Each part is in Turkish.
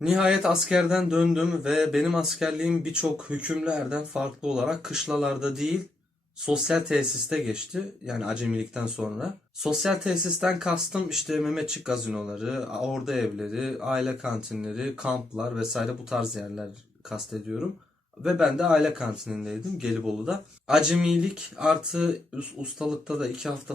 Nihayet askerden döndüm ve benim askerliğim birçok hükümlü erden farklı olarak kışlalarda değil sosyal tesiste geçti. Yani acemilikten sonra. Sosyal tesisten kastım işte Mehmetçik gazinoları, orada evleri, aile kantinleri, kamplar vesaire bu tarz yerler kastediyorum. Ve ben de aile kantinindeydim Gelibolu'da. Acemilik artı us- ustalıkta da iki hafta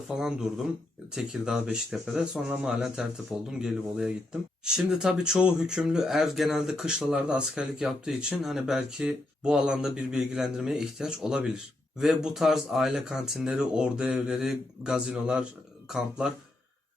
falan durdum. Tekirdağ Beşiktepe'de. Sonra mahallen tertip oldum. Gelibolu'ya gittim. Şimdi tabii çoğu hükümlü er genelde kışlalarda askerlik yaptığı için hani belki bu alanda bir bilgilendirmeye ihtiyaç olabilir. Ve bu tarz aile kantinleri, ordu evleri, gazinolar, kamplar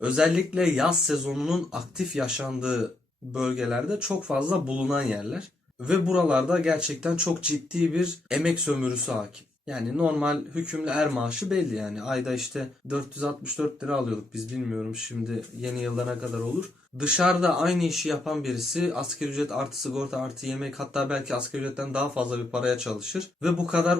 özellikle yaz sezonunun aktif yaşandığı bölgelerde çok fazla bulunan yerler. Ve buralarda gerçekten çok ciddi bir emek sömürüsü hakim. Yani normal hükümlü er maaşı belli yani. Ayda işte 464 lira alıyorduk biz bilmiyorum şimdi yeni yılda kadar olur. Dışarıda aynı işi yapan birisi asgari ücret artı sigorta artı yemek hatta belki asgari ücretten daha fazla bir paraya çalışır. Ve bu kadar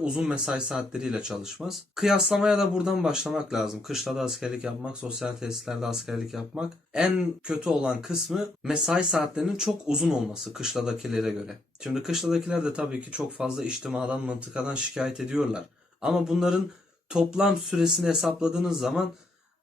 uzun mesai saatleriyle çalışmaz. Kıyaslamaya da buradan başlamak lazım. Kışlada askerlik yapmak, sosyal tesislerde askerlik yapmak. En kötü olan kısmı mesai saatlerinin çok uzun olması kışladakilere göre. Şimdi kışladakiler de tabii ki çok fazla içtimadan, mıntıkadan şikayet ediyorlar. Ama bunların toplam süresini hesapladığınız zaman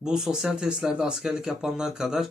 bu sosyal tesislerde askerlik yapanlar kadar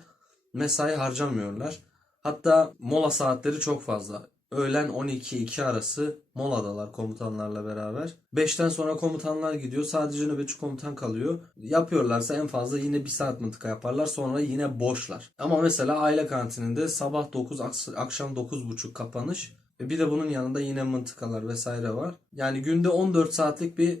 mesai harcamıyorlar. Hatta mola saatleri çok fazla. Öğlen 12-2 arası moladalar komutanlarla beraber. 5'ten sonra komutanlar gidiyor. Sadece nöbetçi komutan kalıyor. Yapıyorlarsa en fazla yine bir saat mıntıka yaparlar. Sonra yine boşlar. Ama mesela aile kantininde sabah 9 aks- akşam 9.30 kapanış. Ve Bir de bunun yanında yine mıntıkalar vesaire var. Yani günde 14 saatlik bir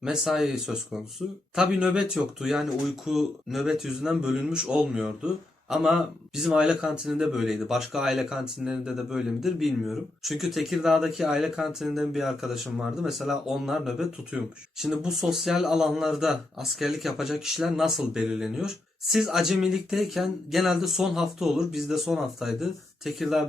mesai söz konusu. Tabii nöbet yoktu. Yani uyku nöbet yüzünden bölünmüş olmuyordu. Ama bizim aile kantininde böyleydi. Başka aile kantinlerinde de böyle midir bilmiyorum. Çünkü Tekirdağ'daki aile kantininden bir arkadaşım vardı. Mesela onlar nöbet tutuyormuş. Şimdi bu sosyal alanlarda askerlik yapacak kişiler nasıl belirleniyor? Siz acemilikteyken genelde son hafta olur. Bizde son haftaydı. Tekirdağ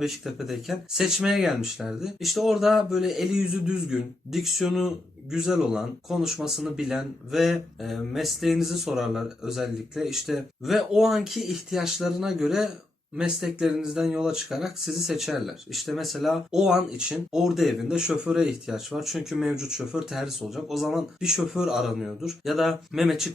Beşiktepe'deyken seçmeye gelmişlerdi. İşte orada böyle eli yüzü düzgün, diksiyonu güzel olan, konuşmasını bilen ve e, mesleğinizi sorarlar özellikle. İşte ve o anki ihtiyaçlarına göre mesleklerinizden yola çıkarak sizi seçerler. İşte mesela o an için orada evinde şoföre ihtiyaç var. Çünkü mevcut şoför terhis olacak. O zaman bir şoför aranıyordur. Ya da Mehmetçik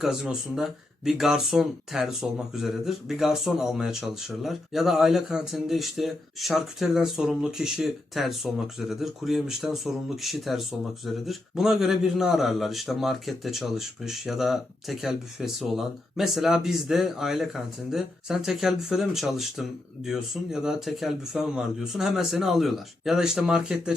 gazinosunda bir garson terhis olmak üzeredir. Bir garson almaya çalışırlar. Ya da aile kantininde işte şarküteriden sorumlu kişi terhis olmak üzeredir. Kuru yemişten sorumlu kişi terhis olmak üzeredir. Buna göre birini ararlar. İşte markette çalışmış ya da tekel büfesi olan. Mesela bizde aile kantininde sen tekel büfede mi çalıştım diyorsun ya da tekel büfen var diyorsun. Hemen seni alıyorlar. Ya da işte markette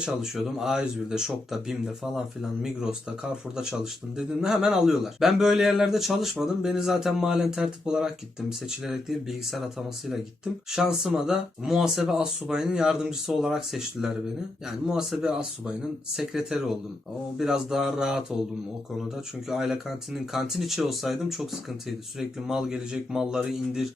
çalışıyordum. A101'de, Şok'ta, BİM'de falan filan, Migros'ta, Carrefour'da çalıştım dediğinde hemen alıyorlar. Ben böyle yerlerde çalışmadım. Beni zaten mahallen tertip olarak gittim. Seçilerek değil bilgisayar atamasıyla gittim. Şansıma da muhasebe astsubayının yardımcısı olarak seçtiler beni. Yani muhasebe astsubayının sekreteri oldum. O biraz daha rahat oldum o konuda. Çünkü aile kantinin kantin içi olsaydım çok sıkıntıydı. Sürekli mal gelecek, malları indir,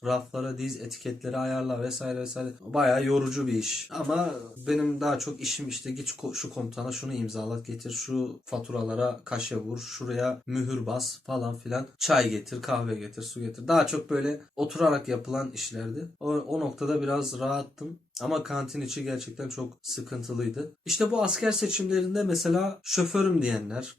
raflara diz, etiketleri ayarla vesaire vesaire. Bayağı yorucu bir iş. Ama benim daha çok işim işte git şu komutana şunu imzalat getir, şu faturalara kaşe vur, şuraya mühür bas falan filan. Çay getir, kahve getir, su getir. Daha çok böyle oturarak yapılan işlerdi. O, o noktada biraz rahattım. Ama kantin içi gerçekten çok sıkıntılıydı. İşte bu asker seçimlerinde mesela şoförüm diyenler,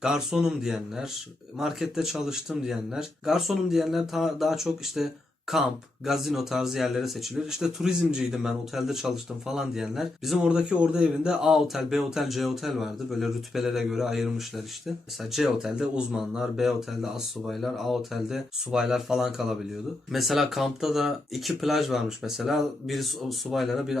garsonum diyenler, markette çalıştım diyenler, garsonum diyenler daha çok işte kamp, gazino tarzı yerlere seçilir. İşte turizmciydim ben, otelde çalıştım falan diyenler. Bizim oradaki orada evinde A otel, B otel, C otel vardı. Böyle rütbelere göre ayırmışlar işte. Mesela C otelde uzmanlar, B otelde az subaylar, A otelde subaylar falan kalabiliyordu. Mesela kampta da iki plaj varmış mesela. Biri su- subaylara, biri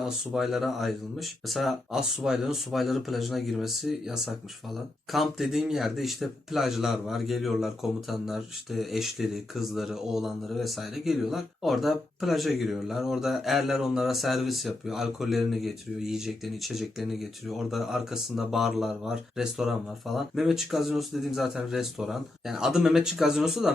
az subaylara ayrılmış. Mesela az subayların subayları plajına girmesi yasakmış falan. Kamp dediğim yerde işte plajlar var. Geliyorlar komutanlar, işte eşleri, kızları, oğlanları vesaire geliyorlar. Orada plaja giriyorlar. Orada erler onlara servis yapıyor. Alkollerini getiriyor, yiyeceklerini, içeceklerini getiriyor. Orada arkasında barlar var, restoran var falan. Mehmetçik Gazinosu dediğim zaten restoran. Yani adı Mehmetçik Gazinosu da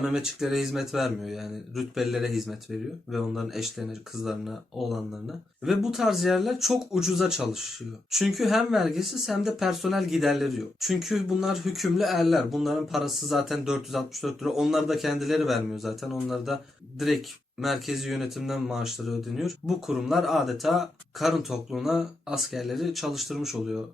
Mehmetçiklere hizmet vermiyor. Yani rütbelilere hizmet veriyor ve onların eşlerine, kızlarına, oğlanlarına. Ve bu tarz yerler çok ucuza çalışıyor. Çünkü hem vergisiz hem de personel giderleri yok. Çünkü bunlar hükümlü erler. Bunların parası zaten 464 lira. Onları da kendileri vermiyor zaten. Onları da direkt merkezi yönetimden maaşları ödeniyor. Bu kurumlar adeta karın tokluğuna askerleri çalıştırmış oluyor.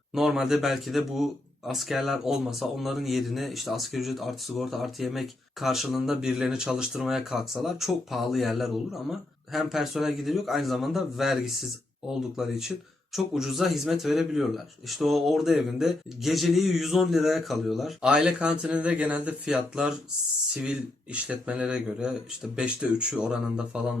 Normalde belki de bu askerler olmasa onların yerine işte asgari ücret artı sigorta artı yemek karşılığında birilerini çalıştırmaya kalksalar çok pahalı yerler olur ama hem personel gideri yok aynı zamanda vergisiz oldukları için çok ucuza hizmet verebiliyorlar. İşte o orada evinde geceliği 110 liraya kalıyorlar. Aile kantininde genelde fiyatlar sivil işletmelere göre işte 5'te 3'ü oranında falan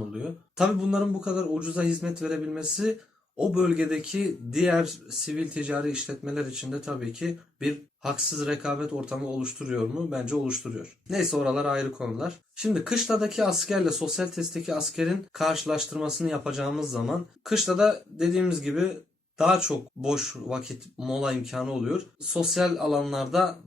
oluyor. Tabi bunların bu kadar ucuza hizmet verebilmesi o bölgedeki diğer sivil ticari işletmeler için de tabii ki bir haksız rekabet ortamı oluşturuyor mu? Bence oluşturuyor. Neyse oralar ayrı konular. Şimdi kışladaki askerle sosyal testteki askerin karşılaştırmasını yapacağımız zaman kışlada dediğimiz gibi daha çok boş vakit mola imkanı oluyor. Sosyal alanlarda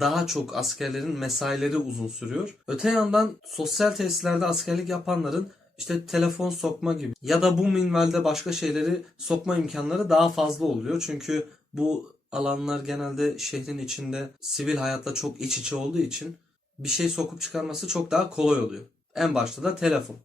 daha çok askerlerin mesaileri uzun sürüyor. Öte yandan sosyal tesislerde askerlik yapanların işte telefon sokma gibi ya da bu minvalde başka şeyleri sokma imkanları daha fazla oluyor. Çünkü bu alanlar genelde şehrin içinde sivil hayatla çok iç içe olduğu için bir şey sokup çıkarması çok daha kolay oluyor. En başta da telefon.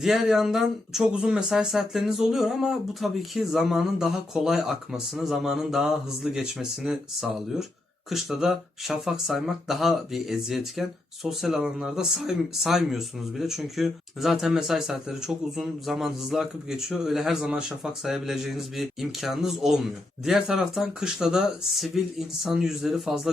Diğer yandan çok uzun mesai saatleriniz oluyor ama bu tabii ki zamanın daha kolay akmasını, zamanın daha hızlı geçmesini sağlıyor. Kışta da şafak saymak daha bir eziyetken sosyal alanlarda say, saymıyorsunuz bile. Çünkü zaten mesai saatleri çok uzun zaman hızlı akıp geçiyor. Öyle her zaman şafak sayabileceğiniz bir imkanınız olmuyor. Diğer taraftan kışla da sivil insan yüzleri fazla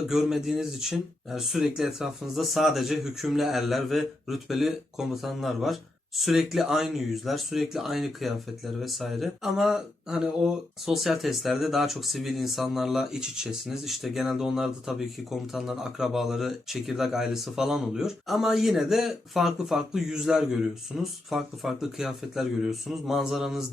görmediğiniz için yani sürekli etrafınızda sadece hükümlü erler ve rütbeli komutanlar var sürekli aynı yüzler, sürekli aynı kıyafetler vesaire. Ama hani o sosyal testlerde daha çok sivil insanlarla iç içesiniz. İşte genelde onlar da tabii ki komutanların akrabaları, çekirdek ailesi falan oluyor. Ama yine de farklı farklı yüzler görüyorsunuz. Farklı farklı kıyafetler görüyorsunuz. Manzaranız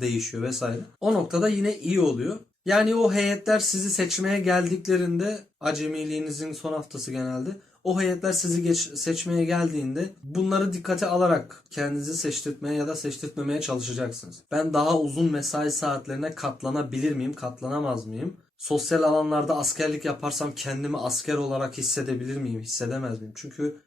değişiyor vesaire. O noktada yine iyi oluyor. Yani o heyetler sizi seçmeye geldiklerinde acemiliğinizin son haftası genelde o heyetler sizi geç, seçmeye geldiğinde bunları dikkate alarak kendinizi seçtirtmeye ya da seçtirtmemeye çalışacaksınız. Ben daha uzun mesai saatlerine katlanabilir miyim, katlanamaz mıyım? Sosyal alanlarda askerlik yaparsam kendimi asker olarak hissedebilir miyim, hissedemez miyim? Çünkü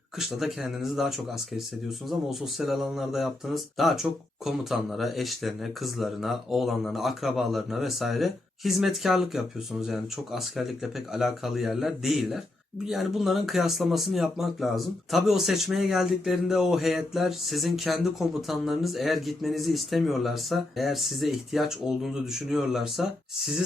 kışta da kendinizi daha çok asker hissediyorsunuz ama o sosyal alanlarda yaptığınız daha çok komutanlara, eşlerine, kızlarına, oğlanlarına, akrabalarına vesaire hizmetkarlık yapıyorsunuz. Yani çok askerlikle pek alakalı yerler değiller. Yani bunların kıyaslamasını yapmak lazım. Tabii o seçmeye geldiklerinde o heyetler sizin kendi komutanlarınız eğer gitmenizi istemiyorlarsa, eğer size ihtiyaç olduğunu düşünüyorlarsa sizi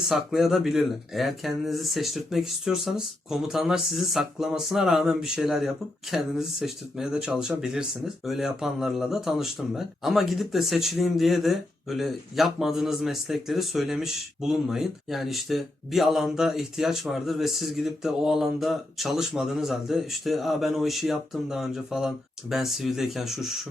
saklayabilirler. Eğer kendinizi seçtirtmek istiyorsanız komutanlar sizi saklamasına rağmen bir şeyler yapıp kendinizi seçtirtmeye de çalışabilirsiniz. Öyle yapanlarla da tanıştım ben. Ama gidip de seçileyim diye de böyle yapmadığınız meslekleri söylemiş bulunmayın. Yani işte bir alanda ihtiyaç vardır ve siz gidip de o alanda çalışmadığınız halde işte Aa ben o işi yaptım daha önce falan ben sivildeyken şu şu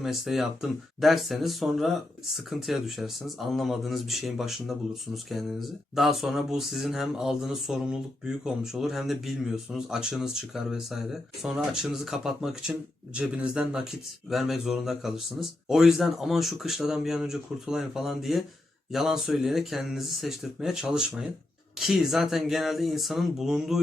mesleği yaptım derseniz sonra sıkıntıya düşersiniz. Anlamadığınız bir şeyin başında bulursunuz kendinizi. Daha sonra bu sizin hem aldığınız sorumluluk büyük olmuş olur hem de bilmiyorsunuz. Açığınız çıkar vesaire. Sonra açığınızı kapatmak için cebinizden nakit vermek zorunda kalırsınız. O yüzden aman şu kışladan bir an önce kurtulayım falan diye yalan söyleyerek kendinizi seçtirtmeye çalışmayın. Ki zaten genelde insanın bulunduğu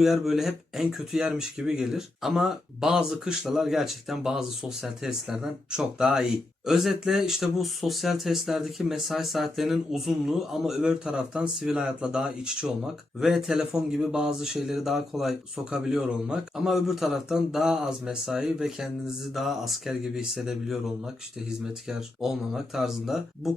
yer böyle hep en kötü yermiş gibi gelir. Ama bazı kışlalar gerçekten bazı sosyal tesislerden çok daha iyi. Özetle işte bu sosyal testlerdeki mesai saatlerinin uzunluğu ama öbür taraftan sivil hayatla daha iç içe olmak ve telefon gibi bazı şeyleri daha kolay sokabiliyor olmak ama öbür taraftan daha az mesai ve kendinizi daha asker gibi hissedebiliyor olmak işte hizmetkar olmamak tarzında bu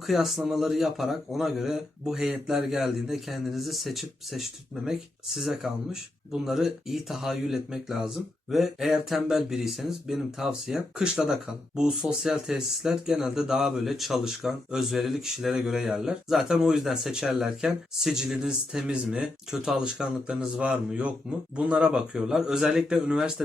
kıyaslamaları yaparak ona göre bu heyetler geldiğinde kendinizi seçip seçtirtmemek size kalmış. Bunları iyi tahayyül etmek lazım. Ve eğer tembel biriyseniz benim tavsiyem kışlada kalın. Bu sosyal tesisler genelde daha böyle çalışkan, özverili kişilere göre yerler. Zaten o yüzden seçerlerken siciliniz temiz mi, kötü alışkanlıklarınız var mı, yok mu? Bunlara bakıyorlar. Özellikle üniversite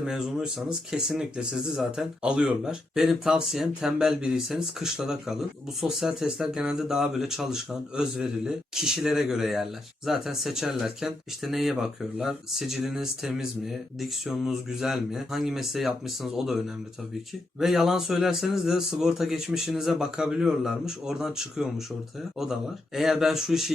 mezunuysanız kesinlikle sizi zaten alıyorlar. Benim tavsiyem tembel biriyseniz kışlada kalın. Bu sosyal testler genelde daha böyle çalışkan, özverili kişilere göre yerler. Zaten seçerlerken işte neye bakıyorlar? Siciliniz temiz mi? Diksiyonunuz güzel mi? Hangi mesleği yapmışsınız o da önemli tabii ki. Ve yalan söylerseniz de sigorta geçmişinize bakabiliyorlarmış. Oradan çıkıyormuş ortaya. O da var. Eğer ben şu işi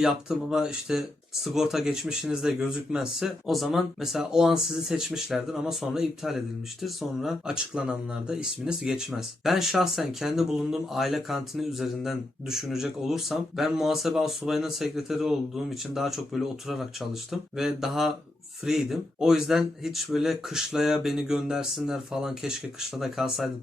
yaptım ama işte sigorta geçmişinizde gözükmezse o zaman mesela o an sizi seçmişlerdir ama sonra iptal edilmiştir. Sonra açıklananlarda isminiz geçmez. Ben şahsen kendi bulunduğum aile kantini üzerinden düşünecek olursam ben muhasebe asubayının sekreteri olduğum için daha çok böyle oturarak çalıştım ve daha free'dim. O yüzden hiç böyle kışlaya beni göndersinler falan keşke kışlada kalsaydım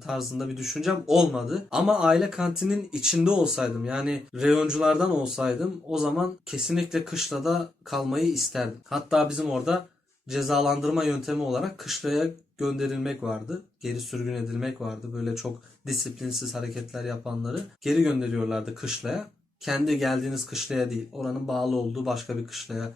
tarzında bir düşüncem olmadı. Ama aile kantinin içinde olsaydım yani reyonculardan olsaydım o zaman kesinlikle kışlada kalmayı isterdim. Hatta bizim orada cezalandırma yöntemi olarak kışlaya gönderilmek vardı. Geri sürgün edilmek vardı. Böyle çok disiplinsiz hareketler yapanları geri gönderiyorlardı kışlaya. Kendi geldiğiniz kışlaya değil, oranın bağlı olduğu başka bir kışlaya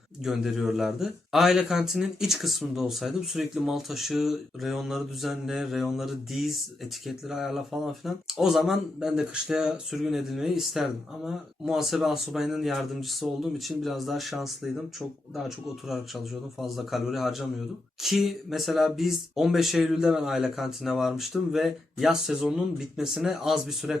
gönderiyorlardı. Aile kantinin iç kısmında olsaydım sürekli mal taşı, reyonları düzenle, reyonları diz, etiketleri ayarla falan filan. O zaman ben de kışlaya sürgün edilmeyi isterdim. Ama muhasebe asubayının yardımcısı olduğum için biraz daha şanslıydım. Çok daha çok oturarak çalışıyordum. Fazla kalori harcamıyordum. Ki mesela biz 15 Eylül'de ben aile kantine varmıştım ve yaz sezonunun bitmesine az bir süre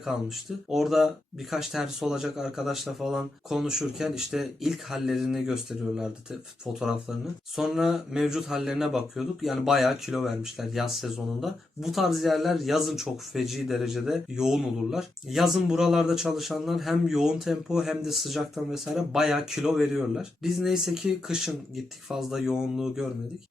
kalmıştı. Orada birkaç terhis olacak arkadaşla falan konuşurken işte ilk hallerini gösteriyorlardı te- fotoğraflarını. Sonra mevcut hallerine bakıyorduk. Yani bayağı kilo vermişler yaz sezonunda. Bu tarz yerler yazın çok feci derecede yoğun olurlar. Yazın buralarda çalışanlar hem yoğun tempo hem de sıcaktan vesaire bayağı kilo veriyorlar. Biz neyse ki kışın gittik fazla yoğunluğu görmedik.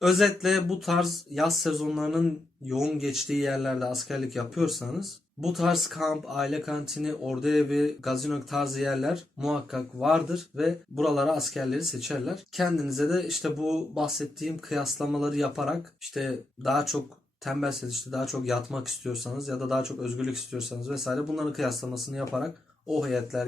Özetle bu tarz yaz sezonlarının yoğun geçtiği yerlerde askerlik yapıyorsanız bu tarz kamp, aile kantini, ordu evi, gazino tarzı yerler muhakkak vardır ve buralara askerleri seçerler. Kendinize de işte bu bahsettiğim kıyaslamaları yaparak işte daha çok tembelseniz işte daha çok yatmak istiyorsanız ya da daha çok özgürlük istiyorsanız vesaire bunların kıyaslamasını yaparak o heyetler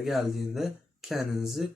geldiğinde kendinizi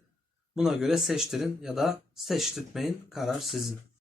buna göre seçtirin ya da seçtirtmeyin karar sizin.